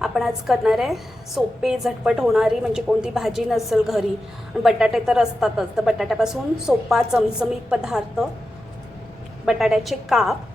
आपण आज करणार आहे सोपे झटपट होणारी म्हणजे कोणती भाजी नसेल घरी. बटाटे तर असतातच. तर बटाट्यापासून सोपा चमचमीत पदार्थ बटाट्याचे काप.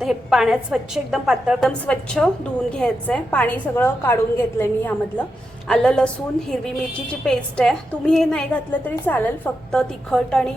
तर हे पाण्यात स्वच्छ एकदम पातळ एकदम स्वच्छ धुवून घ्यायचं आहे पाणी सगळं काढून घेतलं आहे मी यामधलं. आलं लसूण हिरवी मिरचीची पेस्ट आहे. तुम्ही हे नाही घातलं तरी चालेल. फक्त तिखट आणि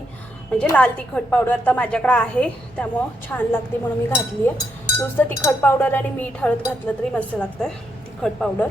म्हणजे लाल तिखट पावडर तर माझ्याकडे आहे. त्यामुळं छान लागते म्हणून मी घातली आहे नुसतं तिखट पावडर आणि मीठ हळद घातलं तरी मस्त लागतं तिखट पावडर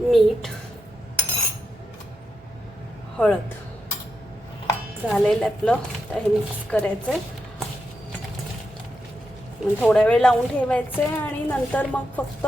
मीठ हळद. झालेलं आपलं तर हे मिक्स करायचं आहे थोड्या वेळ लावून ठेवायचं आहे आणि नंतर मग फक्त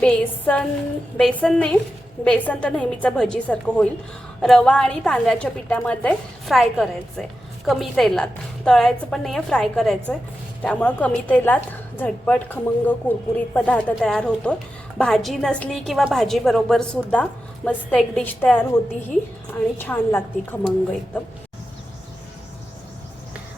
बेसन बेसन नाही बेसन तर नेहमीचं भजीसारखं होईल. रवा आणि तांदळाच्या पिठामध्ये फ्राय करायचं आहे कमी तेलात. तळायचं पण नाही आहे फ्राय करायचं आहे त्यामुळं कमी तेलात झटपट खमंग कुरकुरीत पदार्थ तयार होतो. भाजी नसली किंवा भाजीबरोबर सुद्धा मस्त एक डिश तयार होती ही आणि छान लागते खमंग एकदम.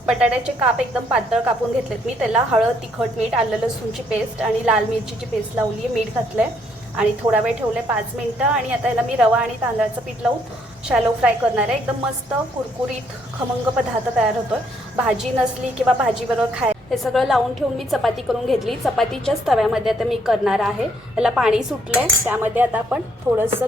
बटाट्याचे काप एकदम पातळ कापून घेतलेत मी. त्याला हळद तिखट मीठ आलं लसूणची पेस्ट आणि लाल मिरचीची पेस्ट लावली आहे मीठ घातलं आहे आणि थोडा वेळ ठेवलं आहे पाच मिनटं आणि आता याला मी रवा आणि तांदळाचं पीठ लावून शॅलो फ्राय करणार आहे एकदम मस्त कुरकुरीत खमंग पदार्थ तयार होतो भाजी नसली किंवा भाजीबरोबर खाय हे सगळं लावून ठेवून मी चपाती करून घेतली. चपातीच्याच तव्यामध्ये आता मी करणार आहे. त्याला पाणी सुटलं आहे त्यामध्ये आता आपण थोडंसं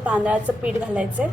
तांदळाचं पीठ घालायचं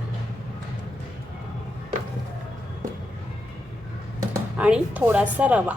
आणि थोडासा रवा.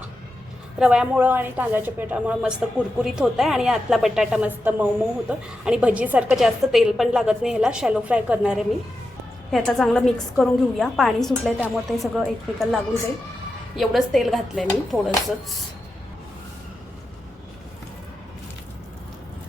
रव्यामुळं आणि तांदळाच्या पिठामुळं मस्त कुरकुरीत होतं आहे आणि आतला बटाटा मस्त मऊ मऊ होतो आणि भजीसारखं जास्त तेल पण लागत नाही ह्याला. शॅलो फ्राय करणार आहे मी. हे आता चांगलं मिक्स करून घेऊया. पाणी सुटलं आहे त्यामुळे ते सगळं एकमेकाला लागून जाईल. एवढंच तेल घातलं आहे मी थोडंसंच.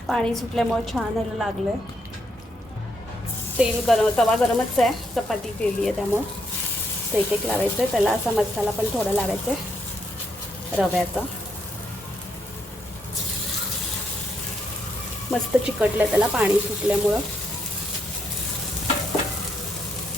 पाणी सुटल्यामुळे छान यायला लागलं आहे तेल गरम तवा गरमच आहे. चपाती केली आहे त्यामुळं. ते एक एक लावायचं आहे त्याला असा मसाला पण थोडा लावायचा आहे रव्याचा मस्त चिकटलं त्याला पाणी सुटल्यामुळं.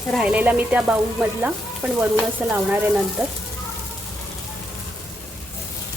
राहिलेला मी त्या बाऊलमधला पण वरून असं लावणार आहे नंतर.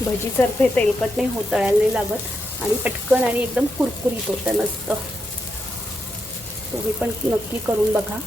भजीसारखे तेलकट नाही होत तळायला नाही लागत. आणि पटकन आणि एकदम कुरकुरीत होतं मस्त. तुम्ही पण नक्की करून बघा.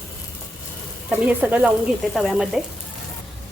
तर मी हे सगळं लावून घेते तव्यामध्ये.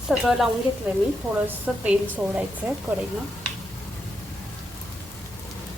सगळं लावून घेतलं आहे मी. थोडंसं तेल सोडायचं आहे कढईनं.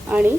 आणि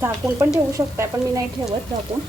झाकून पण ठेवू शकताय पण मी नाही ठेवत झाकून.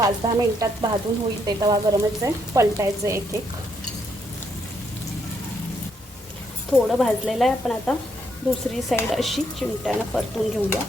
पाच दहा मिनटात भाजून होईल ते तवा गरमच आहे पलटायचं एक एक थोडं भाजलेलं आहे आपण आता. दुसरी साईड अशी चिमट्यानं परतून घेऊया.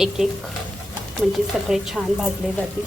एक एक म्हणजे सगळे छान भाजले जातील.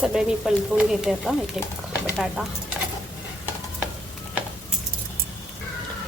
सगळे मी पलटून घेते आता एक एक बटाटा.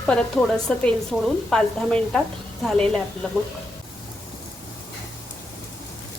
परत थोडंसं तेल सोडून पाच दहा मिनटात झालेलं आहे आपलं मग.